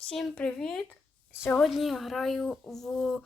Всім привіт! Сьогодні я граю в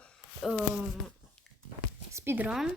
е, спідран.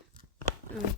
ну.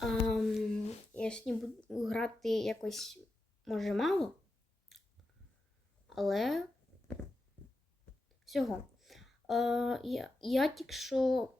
Ем, я сьогодні буду грати якось, може, мало. Але всього. Е, я, я тільки що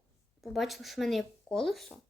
побачила, що в мене є колесо. Е,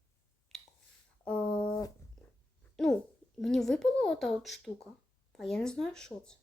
ну, мені випала ота от штука, а я не знаю, що це.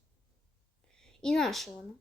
І наша вона.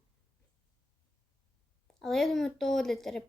Але я думаю, то для теле-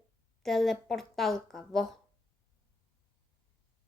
телепорталка. Во.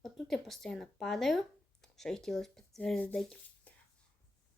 От тут я постійно падаю. Що я хотілося підтвердити.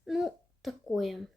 Ну, такое.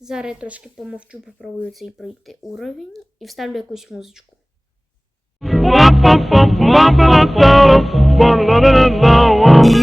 Зараз я трошки помовчу, попробую цей пройти уровень і вставлю якусь музичку.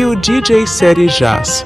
O DJ Série Jazz.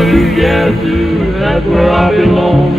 Going to Yazoo, that's where I belong.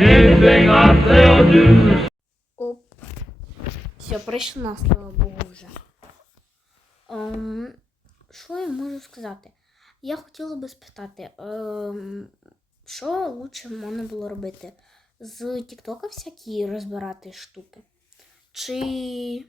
Anything I or do, Оп. Все, прийшла, слава Богу, вже. Ем, що я можу сказати? Я хотіла би спитати, ем, що лучше можна було робити? З Тіктока всякі розбирати штуки? Чи.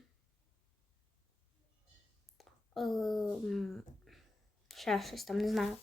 Ем, ще щось там, не знаю.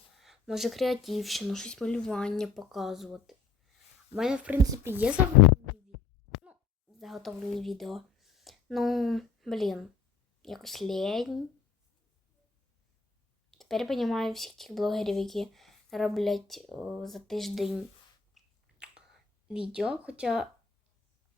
Може креативщину, щось малювання показувати. У мене, в принципі, є заготовлені відео. Ну, заготовлені відео. Ну, блін, якось лень. Тепер я розумію всіх тих блогерів, які роблять о, за тиждень відео, хоча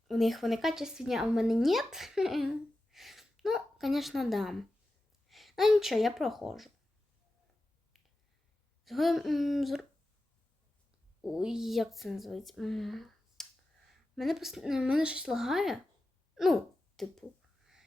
у них вони качественні, а в мене ні. ну, звісно, да. Ну нічого, я проходжу. Ой, як це називається? Мене, мене щось лагає. Ну, типу.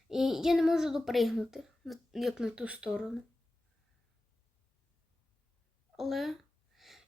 І я не можу допригнути, як на ту сторону. Але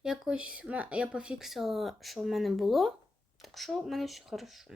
якось я пофіксила, що в мене було, так що в мене все хорошо.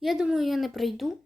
Я думаю, я не пройду.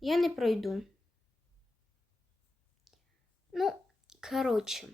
Я не пройду. Ну, коротше,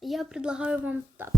я предлагаю вам так.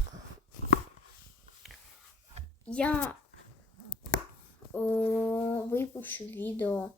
Я о, випущу відео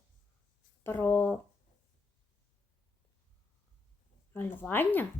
про малювання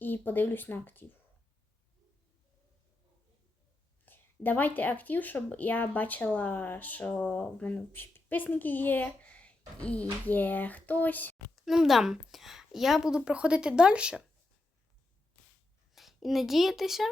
і подивлюсь на актив. Давайте актив, щоб я бачила, що в мене підписники є і є хтось. Ну да, я буду проходити далі і надіятися,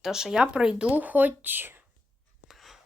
то, що я пройду хоч,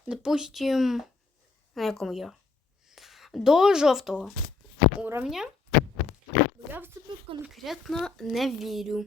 допустим, на якому я? До жовтого уровня. Бо я в себе конкретно не вірю.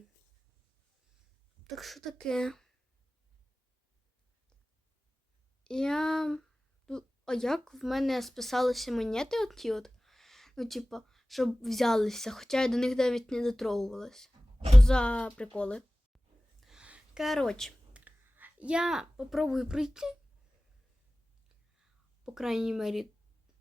Так що таке? Я. ну, А як в мене списалися монети оті от? Ну, типа, щоб взялися, хоча я до них навіть не дотрогувалась. Що за приколи? Коротше, я попробую пройти. По крайній мірі,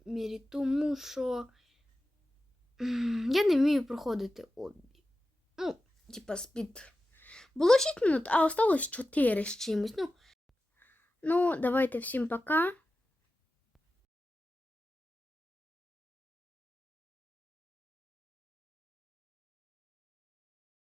мірі тому що я не вмію проходити обі. Ну, типа, спід. Було 6 минут, а осталось 4 з чимось. Ну, ну давайте всім пока.